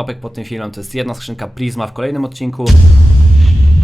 łapek pod tym filmem, to jest jedna skrzynka Prisma w kolejnym odcinku.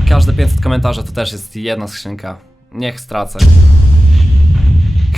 Każde 500 komentarzy to też jest jedna skrzynka. Niech stracę.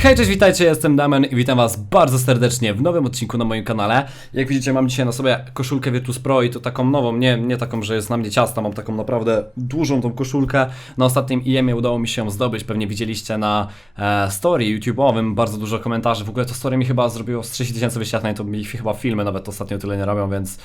Hej, cześć, witajcie, jestem Damian i witam was bardzo serdecznie w nowym odcinku na moim kanale. Jak widzicie mam dzisiaj na sobie koszulkę Virtus Pro i to taką nową, nie, nie taką, że jest na mnie ciasta, mam taką naprawdę dużą tą koszulkę. Na ostatnim IEM-ie udało mi się zdobyć, pewnie widzieliście na e, story YouTube'owym, bardzo dużo komentarzy. W ogóle to story mi chyba zrobiło z 3000 wyświetleń, to mi chyba filmy nawet ostatnio tyle nie robią, więc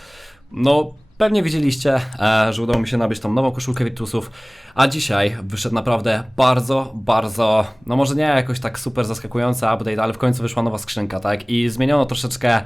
no, pewnie widzieliście, e, że udało mi się nabyć tą nową koszulkę Virtusów, a dzisiaj wyszedł naprawdę bardzo, bardzo, no może nie jakoś tak super zaskakujący update, ale w końcu wyszła nowa skrzynka, tak? I zmieniono troszeczkę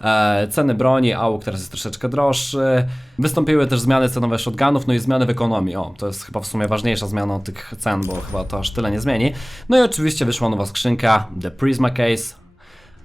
e, ceny broni, AUK teraz jest troszeczkę droższy. Wystąpiły też zmiany cenowe shotgunów, no i zmiany w ekonomii. O, to jest chyba w sumie ważniejsza zmiana od tych cen, bo chyba to aż tyle nie zmieni. No i oczywiście wyszła nowa skrzynka, The Prisma Case.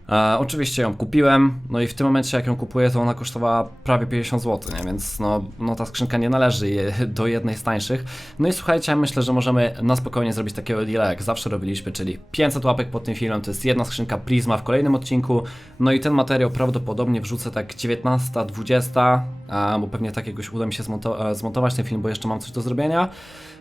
E, oczywiście ją kupiłem, no i w tym momencie jak ją kupuję, to ona kosztowała prawie 50 zł, nie? więc no, no ta skrzynka nie należy do jednej z tańszych. No i słuchajcie, myślę, że możemy na spokojnie zrobić takiego deala, jak zawsze robiliśmy, czyli 500 łapek pod tym filmem, to jest jedna skrzynka Prisma w kolejnym odcinku, no i ten materiał prawdopodobnie wrzucę tak 19, 20, a, bo pewnie tak jakoś uda mi się zmonto- e, zmontować ten film, bo jeszcze mam coś do zrobienia.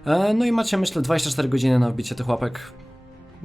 E, no i macie, myślę, 24 godziny na wbicie tych łapek.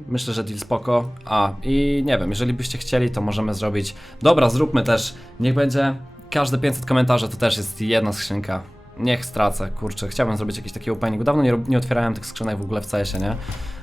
Myślę, że deal spoko. A, i nie wiem, jeżeli byście chcieli, to możemy zrobić. Dobra, zróbmy też. Niech będzie każde 500 komentarzy, to też jest jedna skrzynka. Niech stracę, kurczę, chciałbym zrobić jakiś taki opening. Dawno nie, nie otwierałem tych skrzynek w ogóle w CS-ie, nie?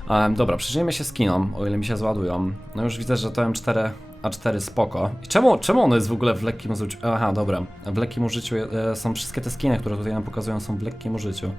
Um, dobra, przyjrzyjmy się skinom, o ile mi się zładują. No już widzę, że to M4, A4 spoko. I czemu, czemu ono jest w ogóle w lekkim użyciu? Aha, dobra. W lekkim użyciu e, są wszystkie te skiny, które tutaj nam pokazują, są w lekkim użyciu.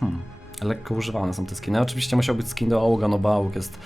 Hmm. Lekko używane są te skiny. Oczywiście musiał być skin do Auga, no bo Aug jest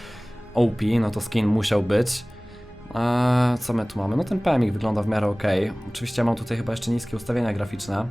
OP, no to skin musiał być. Co my tu mamy? No ten PMik wygląda w miarę ok. Oczywiście mam tutaj chyba jeszcze niskie ustawienia graficzne.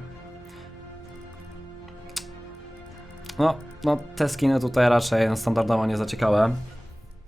No, no te skiny tutaj raczej standardowo nie za ciekawe.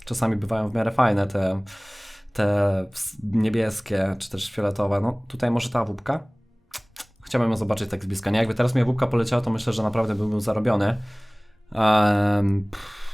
Czasami bywają w miarę fajne te, te niebieskie czy też fioletowe. No tutaj może ta wupka? Chciałbym ją zobaczyć tak z bliska. Nie, jakby teraz mi wupka poleciała, to myślę, że naprawdę byłbym zarobiony. Pff,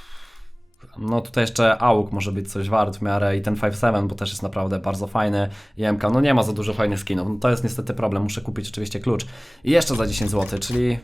no tutaj jeszcze AUK może być coś wart w miarę i ten 5.7, bo też jest naprawdę bardzo fajny. I MK, no nie ma za dużo fajnych skinów. No to jest niestety problem, muszę kupić oczywiście klucz. I jeszcze za 10 zł, czyli...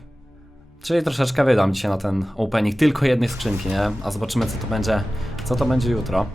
Czyli troszeczkę wydam dzisiaj na ten opening tylko jednej skrzynki, nie? A zobaczymy co to będzie, co to będzie jutro.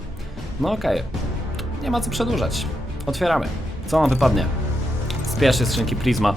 No okej, nie ma co przedłużać. Otwieramy. Co nam wypadnie? Z pierwszej skrzynki Prisma.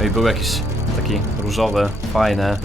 Ej, był jakiś taki różowy, fajny.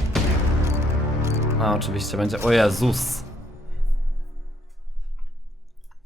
A oczywiście będzie. O Jezus!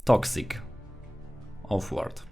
Toxic. Offward.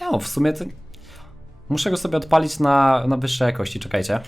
No, w sumie to. Muszę go sobie odpalić na, na wyższej jakości, czekajcie.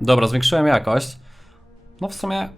Dobra, zwiększyłem jakość. No w sumie.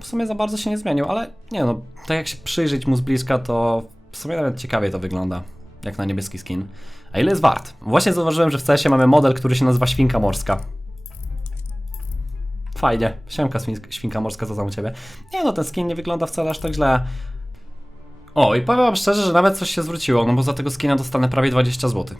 W sumie za bardzo się nie zmienił, ale nie no, tak jak się przyjrzeć mu z bliska, to w sumie nawet ciekawie to wygląda. Jak na niebieski skin. A ile jest wart? Właśnie zauważyłem, że w CS-ie mamy model, który się nazywa Świnka Morska. Fajnie. Siemka świnka morska, co tam u ciebie? Nie no, ten skin nie wygląda wcale aż tak źle. O, i powiem wam szczerze, że nawet coś się zwróciło, no bo za tego skina dostanę prawie 20 zł.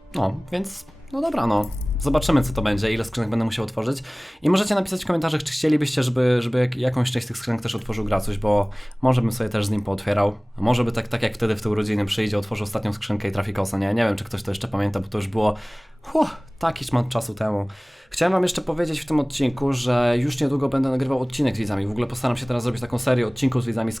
No, więc no dobra, no. Zobaczymy, co to będzie, ile skrzynek będę musiał otworzyć. I możecie napisać w komentarzach, czy chcielibyście, żeby, żeby jak, jakąś część tych skrzynek też otworzył Gracuś, bo może bym sobie też z nim pootwierał. Może by tak, tak jak wtedy w te urodziny przyjdzie, otworzył ostatnią skrzynkę i trafi kosa, nie? Nie wiem, czy ktoś to jeszcze pamięta, bo to już było huh, taki szmat czasu temu. Chciałem wam jeszcze powiedzieć w tym odcinku, że już niedługo będę nagrywał odcinek z widzami. W ogóle postaram się teraz zrobić taką serię odcinków z widzami z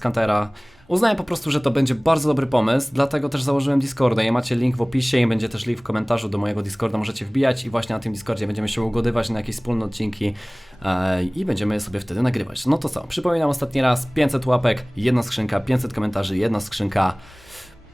Kantera. Uznałem po prostu, że to będzie bardzo dobry pomysł, dlatego też założyłem Discorda i macie link w opisie i będzie też link w komentarzu do mojego Discorda, możecie wbijać i właśnie na tym Discordzie będziemy się ugodywać na jakieś wspólne odcinki e, i będziemy sobie wtedy nagrywać. No to co, przypominam ostatni raz, 500 łapek, jedna skrzynka, 500 komentarzy, jedna skrzynka.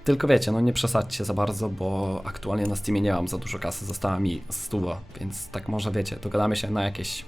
Tylko wiecie, no nie przesadźcie za bardzo, bo aktualnie na Steamie nie mam za dużo kasy, została mi stuwa, więc tak może wiecie, dogadamy się na jakieś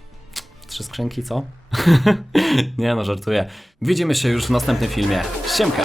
trzy skrzynki, co? nie no, żartuję. Widzimy się już w następnym filmie. Siemka!